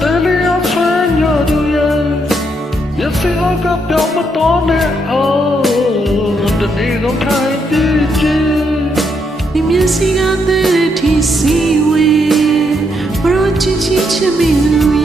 တဲ့အတယ်လေးအဆွေညတူရဲ့ရစီအကပြောင်းမတော်နဲ့အော်တနေ့တော့ထိုင်ပြီးချီဒီမျက်စိကတဲ့တီစီဝေဘရောချီချီချစ်မိလူ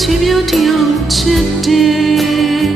ချီပြောတီအောင်ချစ်တယ်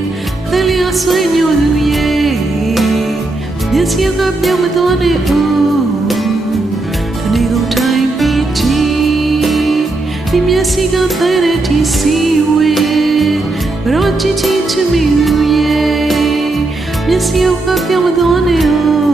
သလျာဆွေးညိုလူရဲ့မျက်စိကပြောင်းမသွားနဲ့ဟုတ်ဒီနေ့ကထိုင်ပြီးချီဒီမျက်စိကတဲ့တီစီဝေဘရောချီချီချစ်မိလူရဲ့မျက်စိကပြောင်းမသွားနဲ့ဟု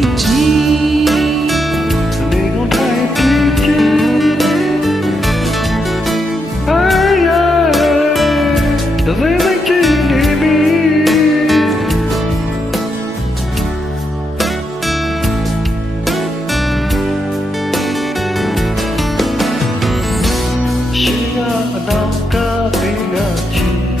She got a knock in a cheek,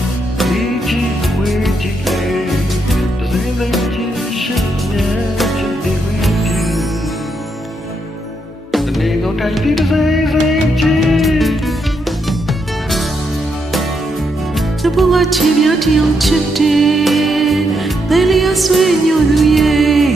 easy way to play. The little should never be with you. The nigga can't be the same thing. နဘဝချီပြတီအောင်ချစ်တယ်ဘယ်လျာဆွေးညိုလူရဲ့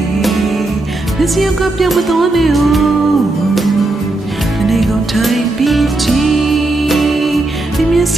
မျက်စိကပြောင်းမသွားနဲ့ဟု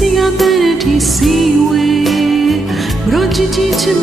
ဒီမျက်စိကတဲ့တီစီဝေဘရောချီချီချစ်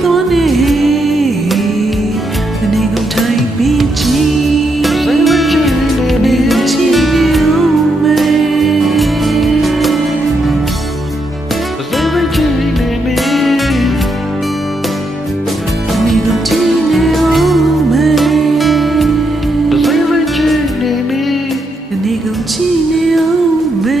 chỉ nếu về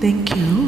thank you.